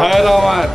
ভাইয়েরা আমার।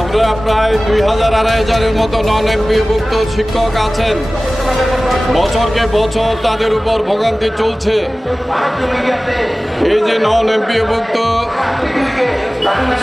আমরা প্রায় দুই হাজার আড়াই হাজারের মতো নন এমপিভুক্ত শিক্ষক আছেন। বছরকে বছর তাদের উপর ভোগান্তি চলছে। এই যে নন এমপিভুক্ত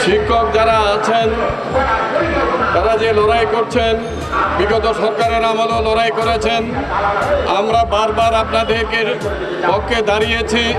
শিক্ষক যারা আছেন, তারা যে লড়াই করছেন, বিগত সরকারের আমলও লড়াই করেছেন। আমরা বারবার আপনাদেরকে পক্ষে দাঁড়িয়েছি।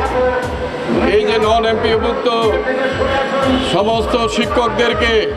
এই যে নন এমপিভুক্ত সমস্ত শিক্ষকদেরকে,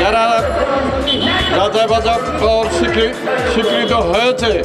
যারা যাচাই স্বীকৃ- স্বীকৃত হয়েছে,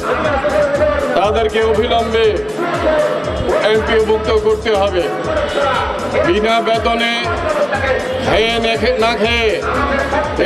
তাদেরকে অবিলম্বে এমপিভুক্ত করতে হবে। বিনা বেতনে খেয়ে না খেয়ে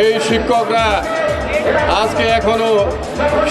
এই শিক্ষকরা আজকে এখনও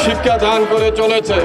শিক্ষা দান করে চলেছে।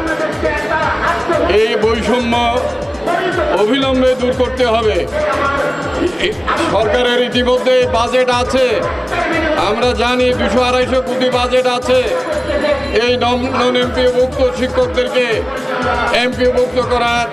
এই বৈষম্য অবিলম্বে দূর করতে হবে। সরকারের ইতিমধ্যে বাজেট আছে। আমরা জানি দুশো আড়াইশো কোটি বাজেট আছে। এই নন এমপিভুক্ত শিক্ষকদেরকে এমপিভুক্ত করার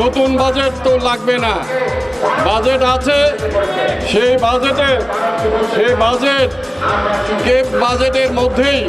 নতুন বাজেট তো লাগবে না। বাজেট আছে, সেই বাজেটে, সেই বাজেট কে বাজেটের মধ্যেই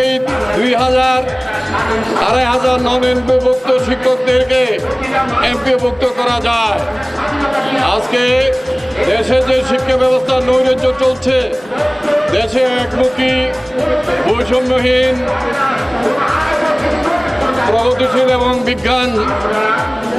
এই দুই হাজার আড়াই হাজার নন এমপিভুক্ত শিক্ষকদেরকে এমপিভুক্ত করা যায়। আজকে দেশে যে শিক্ষা ব্যবস্থা নৈরাজ্য চলছে, দেশে একমুখী, বৈষম্যহীন, প্রগতিশীল এবং বিজ্ঞান,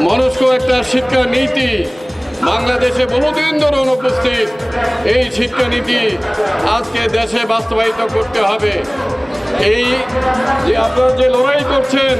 মনস্ক একটা শিক্ষা নীতি বাংলাদেশে বহুদিন ধরে অনুপস্থিত এই শিক্ষানীতি আজকে দেশে বাস্তবায়িত করতে হবে। এই যে আপনারা যে লড়াই করছেন,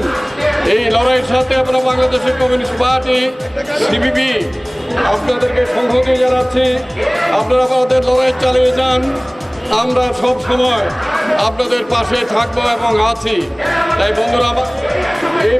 এই লড়াইয়ের সাথে আমরা বাংলাদেশের কমিউনিস্ট পার্টি সিবিবি আপনাদেরকে সংহতি জানাচ্ছি। আপনারা আমাদের লড়াই চালিয়ে যান। আমরা সব সময় আপনাদের পাশে থাকব এবং আছি। তাই বন্ধুরা এই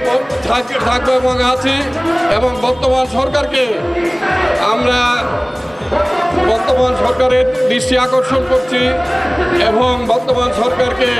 থাকব এবং আছি এবং বর্তমান সরকারকে আমরা বর্তমান সরকারের দৃষ্টি আকর্ষণ করছি এবং বর্তমান সরকারকে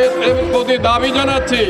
এর এর প্রতি দাবি জানাচ্ছি।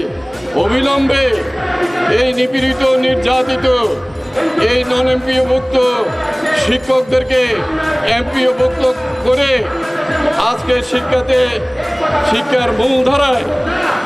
অবিলম্বে এই নিপীড়িত, নির্যাতিত, এই নন এমপিও এমপিওভুক্ত শিক্ষকদেরকে এমপিও এমপিওভুক্ত করে আজকে শিক্ষাতে শিক্ষার মূলধারায়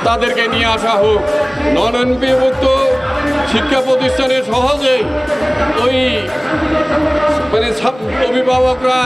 তাদেরকে নিয়ে আসা হোক। নন এমপিওভুক্ত শিক্ষা প্রতিষ্ঠানে সহজেই ওই মানে অভিভাবকরা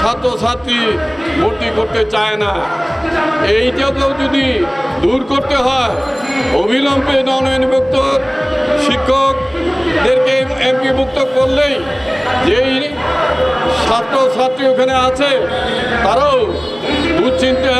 ছাত্রছাত্রী ভর্তি করতে চায় না। এইটাকেও যদি দূর করতে হয়, অবিলম্বে নন বিভক্ত শিক্ষকদেরকে এমপিভুক্ত করলেই যেই ছাত্রছাত্রী ওখানে আছে, তারাও দুশ্চিন্তা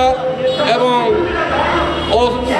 এবং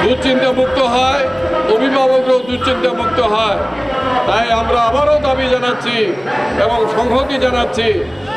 দুশ্চিন্তা মুক্ত হয়, অভিভাবকরাও দুশ্চিন্তা মুক্ত হয়। তাই আমরা আবারও দাবি জানাচ্ছি এবং সংহতি জানাচ্ছি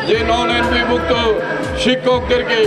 যে নন এমপিভুক্ত শিক্ষকদেরকে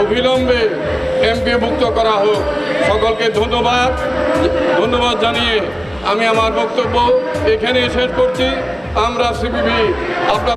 অবিলম্বে এমপিভুক্ত করা হোক। সকলকে ধন্যবাদ। ধন্যবাদ জানিয়ে আমি আমার বক্তব্য এখানে শেষ করছি। আমরা সিপিবি আপনার